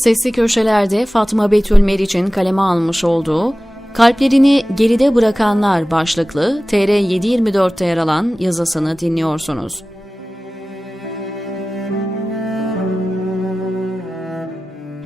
Sesli köşelerde Fatma Betül Meriç'in kaleme almış olduğu Kalplerini Geride Bırakanlar başlıklı TR724'te yer alan yazısını dinliyorsunuz.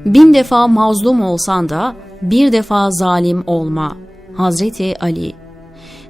Bin defa mazlum olsan da bir defa zalim olma. Hazreti Ali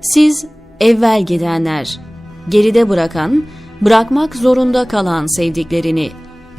Siz evvel gidenler, geride bırakan, bırakmak zorunda kalan sevdiklerini,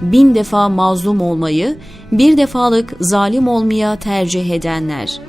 bin defa mazlum olmayı, bir defalık zalim olmaya tercih edenler,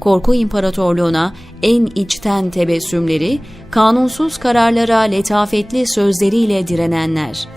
korku imparatorluğuna en içten tebessümleri, kanunsuz kararlara letafetli sözleriyle direnenler,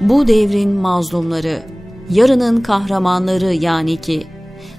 bu devrin mazlumları, yarının kahramanları yani ki,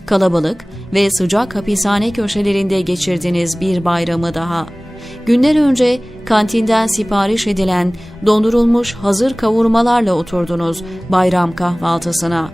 kalabalık ve sıcak hapishane köşelerinde geçirdiniz bir bayramı daha. Günler önce kantinden sipariş edilen dondurulmuş hazır kavurmalarla oturdunuz bayram kahvaltısına.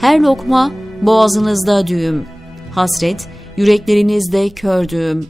Her lokma boğazınızda düğüm, hasret yüreklerinizde kör düğüm.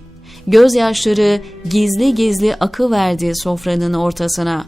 Gözyaşları gizli gizli akı verdi sofranın ortasına.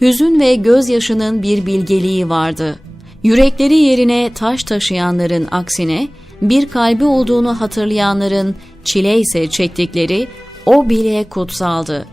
Hüzün ve gözyaşının bir bilgeliği vardı. Yürekleri yerine taş taşıyanların aksine bir kalbi olduğunu hatırlayanların çile ise çektikleri o bile kutsaldı.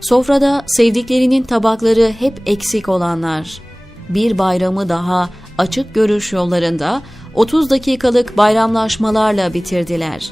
Sofrada sevdiklerinin tabakları hep eksik olanlar. Bir bayramı daha açık görüş yollarında 30 dakikalık bayramlaşmalarla bitirdiler.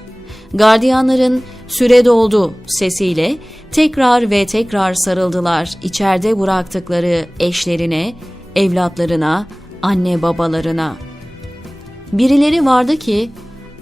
Gardiyanların süre doldu sesiyle tekrar ve tekrar sarıldılar içeride bıraktıkları eşlerine, evlatlarına, anne babalarına. Birileri vardı ki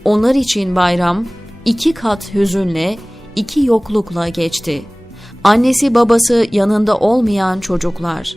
onlar için bayram iki kat hüzünle, iki yoklukla geçti. Annesi babası yanında olmayan çocuklar.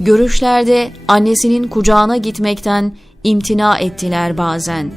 Görüşlerde annesinin kucağına gitmekten imtina ettiler bazen.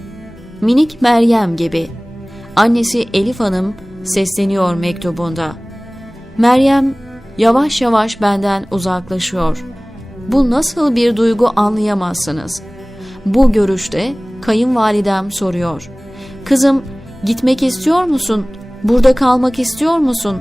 Minik Meryem gibi. Annesi Elif Hanım sesleniyor mektubunda. Meryem yavaş yavaş benden uzaklaşıyor. Bu nasıl bir duygu anlayamazsınız. Bu görüşte kayınvalidem soruyor. Kızım gitmek istiyor musun? Burada kalmak istiyor musun?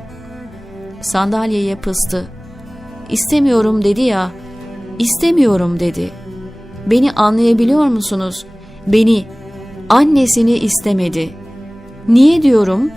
Sandalyeye pıstı. İstemiyorum dedi ya. İstemiyorum dedi. Beni anlayabiliyor musunuz? Beni, annesini istemedi. Niye diyorum?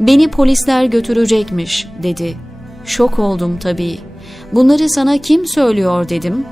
Beni polisler götürecekmiş dedi. Şok oldum tabii. Bunları sana kim söylüyor dedim.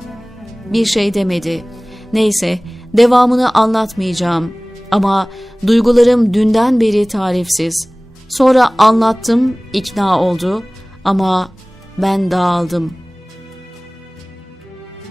Bir şey demedi. Neyse, devamını anlatmayacağım. Ama duygularım dünden beri tarifsiz. Sonra anlattım, ikna oldu ama ben dağıldım.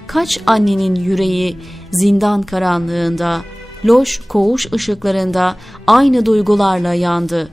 Kaç annenin yüreği zindan karanlığında, loş koğuş ışıklarında aynı duygularla yandı.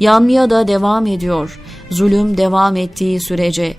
Yanmaya da devam ediyor, zulüm devam ettiği sürece.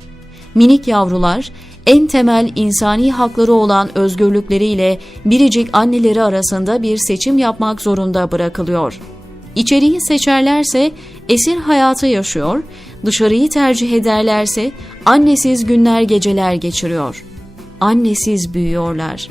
Minik yavrular en temel insani hakları olan özgürlükleriyle biricik anneleri arasında bir seçim yapmak zorunda bırakılıyor. İçeriği seçerlerse esir hayatı yaşıyor, dışarıyı tercih ederlerse annesiz günler geceler geçiriyor. Annesiz büyüyorlar.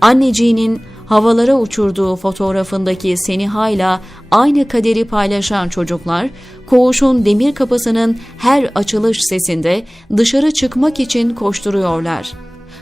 Anneciğinin havalara uçurduğu fotoğrafındaki Seniha'yla aynı kaderi paylaşan çocuklar, koğuşun demir kapısının her açılış sesinde dışarı çıkmak için koşturuyorlar.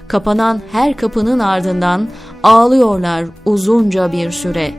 Kapanan her kapının ardından ağlıyorlar uzunca bir süre.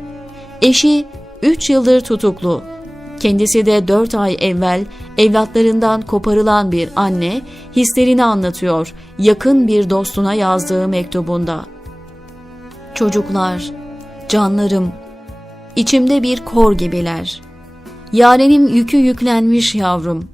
Eşi 3 yıldır tutuklu. Kendisi de 4 ay evvel evlatlarından koparılan bir anne hislerini anlatıyor yakın bir dostuna yazdığı mektubunda. Çocuklar, canlarım, içimde bir kor gibiler. Yarenim yükü yüklenmiş yavrum.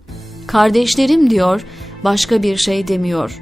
Kardeşlerim diyor, başka bir şey demiyor.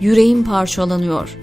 Yüreğim parçalanıyor.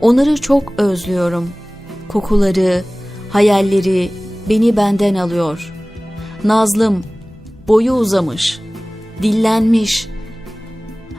Onları çok özlüyorum. Kokuları, hayalleri beni benden alıyor. Nazlım, boyu uzamış, dillenmiş.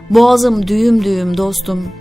Boğazım düğüm düğüm dostum.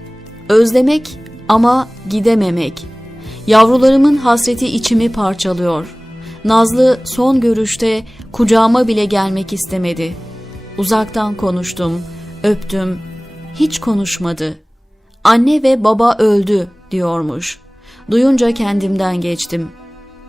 Özlemek ama gidememek. Yavrularımın hasreti içimi parçalıyor. Nazlı son görüşte kucağıma bile gelmek istemedi. Uzaktan konuştum, öptüm. Hiç konuşmadı. Anne ve baba öldü diyormuş. Duyunca kendimden geçtim.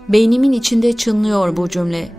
Beynimin içinde çınlıyor bu cümle.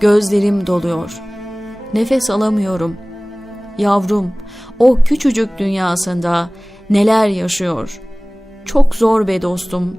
Gözlerim doluyor. Nefes alamıyorum. Yavrum, o küçücük dünyasında neler yaşıyor. Çok zor be dostum.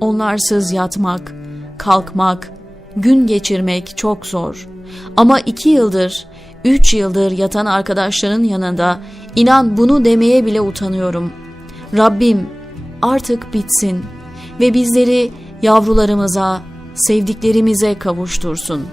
Onlarsız yatmak, kalkmak, gün geçirmek çok zor. Ama iki yıldır, üç yıldır yatan arkadaşların yanında inan bunu demeye bile utanıyorum. Rabbim artık bitsin ve bizleri yavrularımıza, sevdiklerimize kavuştursun.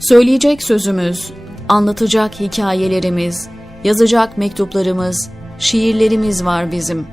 Söyleyecek sözümüz, anlatacak hikayelerimiz, yazacak mektuplarımız, şiirlerimiz var bizim.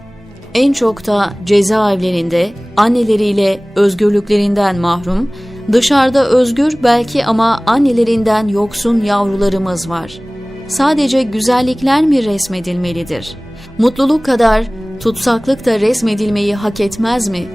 En çok da cezaevlerinde anneleriyle özgürlüklerinden mahrum, dışarıda özgür belki ama annelerinden yoksun yavrularımız var. Sadece güzellikler mi resmedilmelidir? Mutluluk kadar tutsaklık da resmedilmeyi hak etmez mi?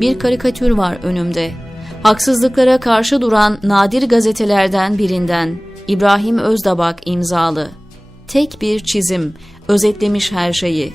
Bir karikatür var önümde. Haksızlıklara karşı duran nadir gazetelerden birinden İbrahim Özdabak imzalı. Tek bir çizim özetlemiş her şeyi.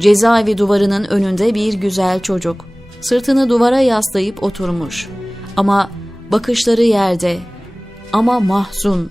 Cezaevi duvarının önünde bir güzel çocuk. Sırtını duvara yaslayıp oturmuş. Ama bakışları yerde. Ama mahzun.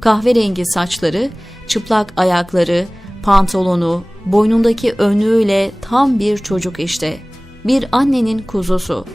Kahverengi saçları, çıplak ayakları, pantolonu, boynundaki önlüğüyle tam bir çocuk işte. Bir annenin kuzusu.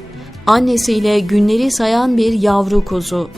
Annesiyle günleri sayan bir yavru kuzu.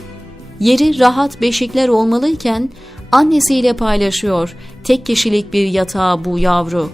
Yeri rahat beşikler olmalıyken annesiyle paylaşıyor tek kişilik bir yatağı bu yavru.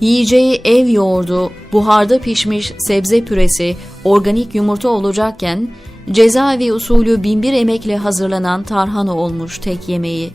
Yiyeceği ev yoğurdu, buharda pişmiş sebze püresi, organik yumurta olacakken cezaevi usulü binbir emekle hazırlanan tarhana olmuş tek yemeği.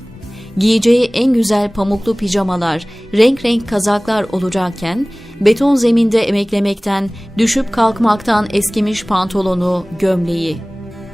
Giyeceği en güzel pamuklu pijamalar, renk renk kazaklar olacakken beton zeminde emeklemekten, düşüp kalkmaktan eskimiş pantolonu, gömleği.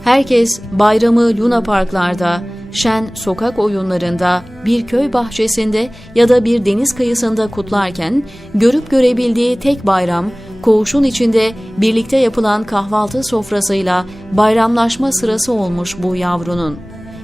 Herkes bayramı Luna Parklarda, şen sokak oyunlarında, bir köy bahçesinde ya da bir deniz kıyısında kutlarken görüp görebildiği tek bayram koğuşun içinde birlikte yapılan kahvaltı sofrasıyla bayramlaşma sırası olmuş bu yavrunun.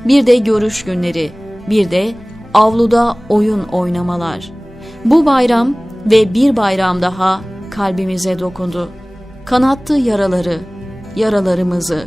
Bir de görüş günleri, bir de avluda oyun oynamalar. Bu bayram ve bir bayram daha kalbimize dokundu. Kanattı yaraları, yaralarımızı.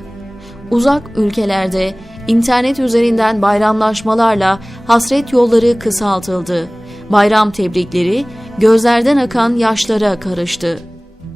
Uzak ülkelerde internet üzerinden bayramlaşmalarla hasret yolları kısaltıldı. Bayram tebrikleri gözlerden akan yaşlara karıştı.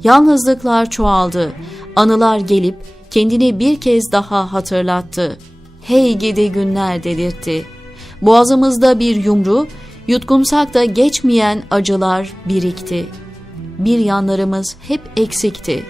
Yalnızlıklar çoğaldı. Anılar gelip kendini bir kez daha hatırlattı. Hey gidi günler delirtti. Boğazımızda bir yumru, yutkunsak da geçmeyen acılar birikti. Bir yanlarımız hep eksikti.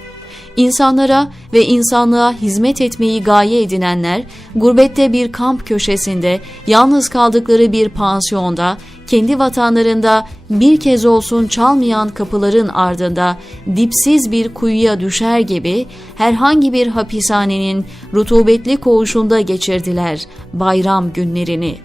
İnsanlara ve insanlığa hizmet etmeyi gaye edinenler, gurbette bir kamp köşesinde, yalnız kaldıkları bir pansiyonda, kendi vatanlarında bir kez olsun çalmayan kapıların ardında dipsiz bir kuyuya düşer gibi herhangi bir hapishanenin rutubetli koğuşunda geçirdiler bayram günlerini.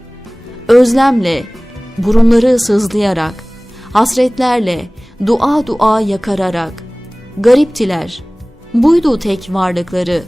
Özlemle, burunları sızlayarak, hasretlerle, dua dua yakararak, gariptiler.'' Buydu tek varlıkları.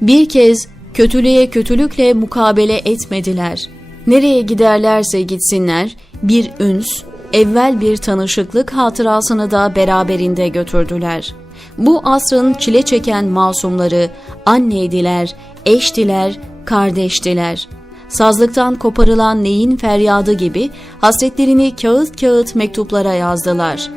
Bir kez kötülüğe kötülükle mukabele etmediler. Nereye giderlerse gitsinler bir üns, evvel bir tanışıklık hatırasını da beraberinde götürdüler. Bu asrın çile çeken masumları anneydiler, eştiler, kardeştiler. Sazlıktan koparılan neyin feryadı gibi hasretlerini kağıt kağıt mektuplara yazdılar.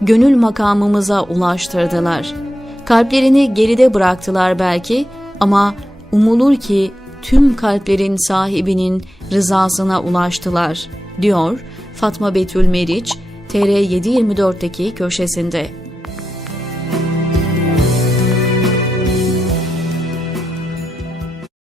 Gönül makamımıza ulaştırdılar.'' Kalplerini geride bıraktılar belki ama umulur ki tüm kalplerin sahibinin rızasına ulaştılar, diyor Fatma Betül Meriç, TR724'deki köşesinde.